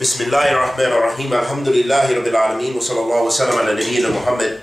بسم الله الرحمن الرحيم الحمد لله رب العالمين وصلى الله وسلم على نبينا محمد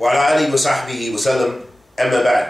وعلى آله وصحبه وسلم أما بعد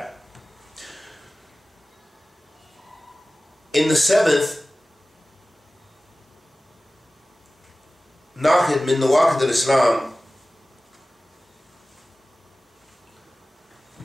In the seventh ناقد من نواقد الإسلام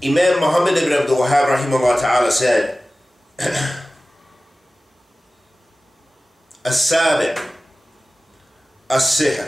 Imam Muhammad ibn Abdul Wahhab rahimahullah ta'ala said السابع السحر.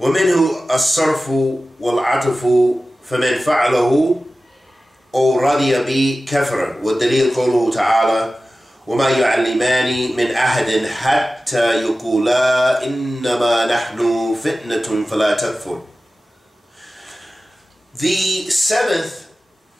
ومنه الصرف والعطف فمن فعله أو رضي به كفر والدليل قوله تعالى وما يعلمان من أحد حتى يقولا إنما نحن فتنة فلا تكفر. The seventh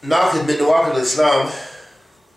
ناقد من نواقض الإسلام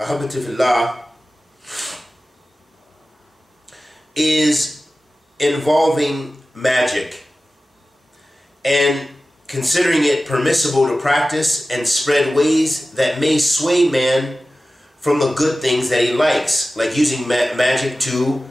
أحبتي في الله is involving magic and considering it permissible to practice and spread ways that may sway man from the good things that he likes, like using ma- magic to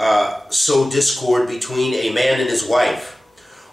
uh, sow discord between a man and his wife,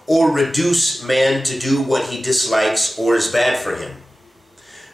or reduce man to do what he dislikes or is bad for him.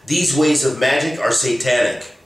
These ways of magic are satanic.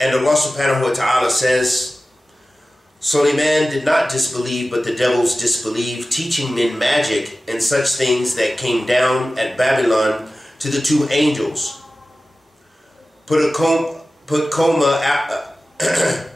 And Allah subhanahu wa ta'ala says, Suleiman did not disbelieve, but the devils disbelieved, teaching men magic and such things that came down at Babylon to the two angels. Put a com- put coma uh,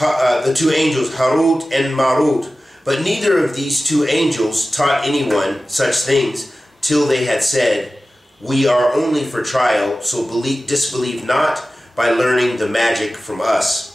uh, the two angels Harut and Marut, but neither of these two angels taught anyone such things till they had said, "We are only for trial, so believe, disbelieve not by learning the magic from us."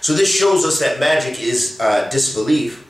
So this shows us that magic is uh, disbelief.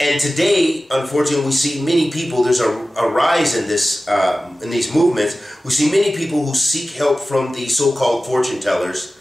And today, unfortunately, we see many people. There's a, a rise in this uh, in these movements. We see many people who seek help from the so-called fortune tellers.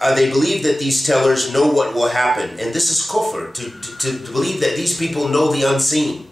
Uh, they believe that these tellers know what will happen, and this is kufr to, to, to believe that these people know the unseen.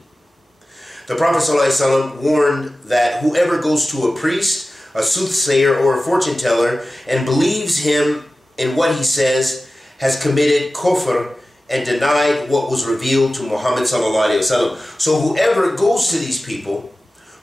The Prophet ﷺ warned that whoever goes to a priest, a soothsayer, or a fortune teller and believes him in what he says has committed kufr and denied what was revealed to Muhammad. So whoever goes to these people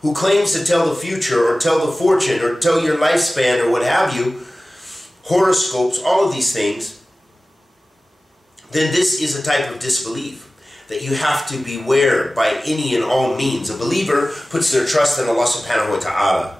who claims to tell the future or tell the fortune or tell your lifespan or what have you, horoscopes, all of these things, then this is a type of disbelief that you have to beware by any and all means. A believer puts their trust in Allah subhanahu wa ta'ala.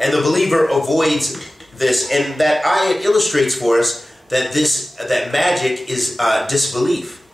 And the believer avoids this, and that ayat illustrates for us that this that magic is uh, disbelief.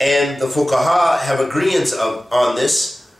And the fuqaha have agreements on this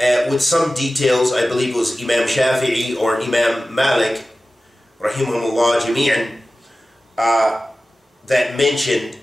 uh, with some details. I believe it was Imam Shafi'i or Imam Malik, rahimahumullah jami'an, uh, that mentioned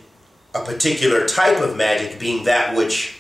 a particular type of magic being that which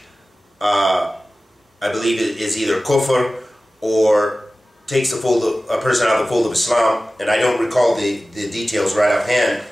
uh, I believe is either kufr or takes fold of, a person out of the fold of Islam, and I don't recall the, the details right offhand,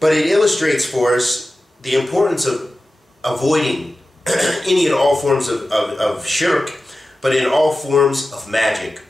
but it illustrates for us the importance of avoiding any and all forms of, of, of shirk, but in all forms of magic.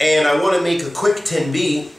And I want to make a quick tanbeeh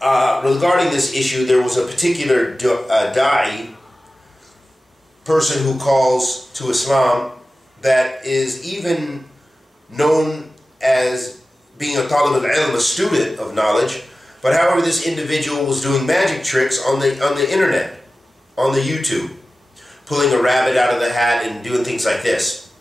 uh, regarding this issue. There was a particular uh, da'i, person who calls to Islam, that is even known as being a talib al-ilm, a student of knowledge, but however this individual was doing magic tricks on the on the internet, on the YouTube, pulling a rabbit out of the hat and doing things like this.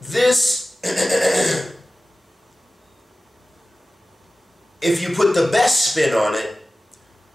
This if you put the best spin on it,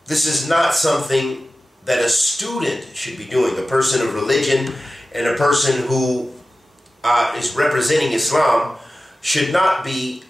this is not something that a student should be doing, a person of religion and a person who uh, is representing Islam should not be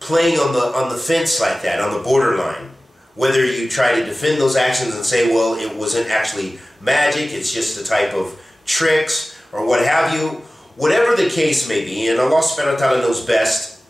playing on the on the fence like that, on the borderline. Whether you try to defend those actions and say, well, it wasn't actually magic, it's just a type of tricks or what have you, whatever the case may be, and Allah subhanahu wa ta'ala knows best,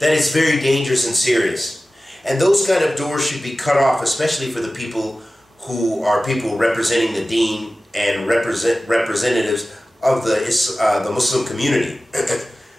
that is very dangerous and serious. And those kind of doors should be cut off, especially for the people who are people representing the deen and represent representatives of the uh, the Muslim community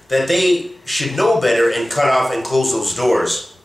that they should know better and cut off and close those doors.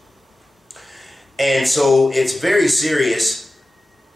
And so it's very serious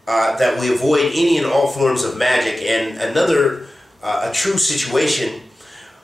uh, that we avoid any and all forms of magic. And another, uh, a true situation,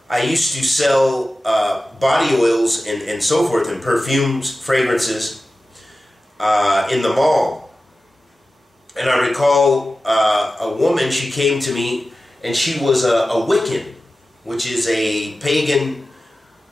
I used to sell uh, body oils and, and so forth, and perfumes, fragrances uh, in the mall. And I recall uh, a woman, she came to me, and she was a, a Wiccan, which is a pagan,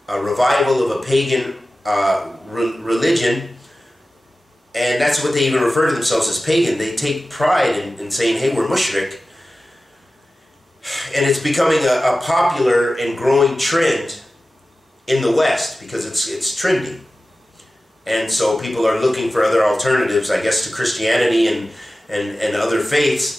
a revival of a pagan uh, re- religion and that's what they even refer to themselves as pagan. They take pride in, in saying, hey, we're mushrik. And it's becoming a, a, popular and growing trend in the West because it's, it's trendy. And so people are looking for other alternatives, I guess, to Christianity and, and, and other faiths.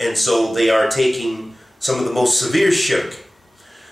And so they are taking some of the most severe shirk.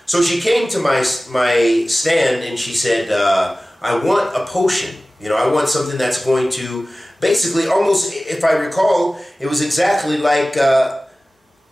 So she came to my, my stand and she said, uh, I want a potion you know, I want something that's going to basically almost, if I recall, it was exactly like uh,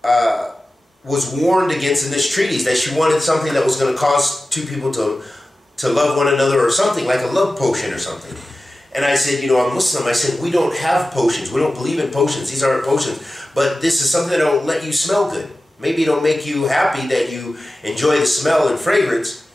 uh, was warned against in this treatise that she wanted something that was going to cause two people to to love one another or something like a love potion or something. And I said, you know, I'm Muslim. I said, we don't have potions. We don't believe in potions. These aren't potions. But this is something that'll let you smell good. Maybe it'll make you happy that you enjoy the smell and fragrance,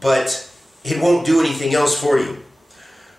but it won't do anything else for you.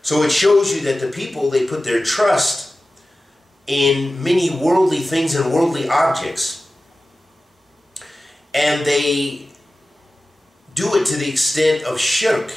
So it shows you that the people, they put their trust in many worldly things and worldly objects. And they do it to the extent of shirk,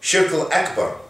shirk al-akbar.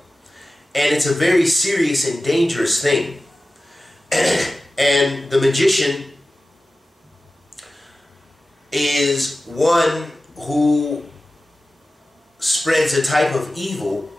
And it's a very serious and dangerous thing. and the magician is one who spreads a type of evil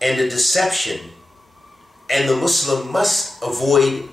and a deception. And the Muslim must avoid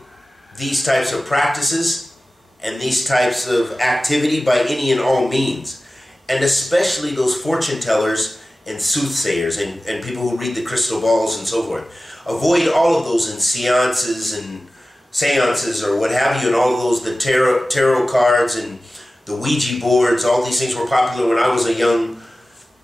these types of practices and these types of activity by any and all means. And especially those fortune tellers and soothsayers and, and people who read the crystal balls and so forth. Avoid all of those in seances and seances or what have you, and all of those, the tarot, tarot cards and the Ouija boards, all these things were popular when I was a young,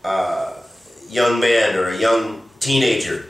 uh, young man or a young teenager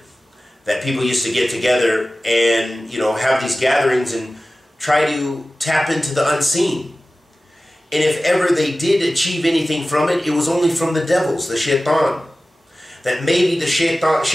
that people used to get together and you know have these gatherings and try to tap into the unseen. And if ever they did achieve anything from it, it was only from the devils, the shaitan. That maybe the shaitan,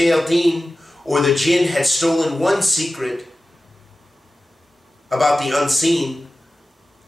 or the jinn had stolen one secret about the unseen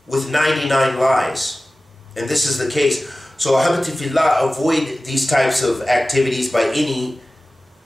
with 99 lies. And this is the case. So, Ahibbati avoid these types of activities by any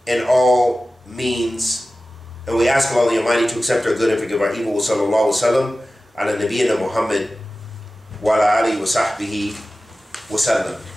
and all means. And we ask Allah the Almighty to accept our good and forgive our evil. Sallallahu wasallam ala nabiyyina Muhammad wa ala alihi wa sahbihi wa sallam.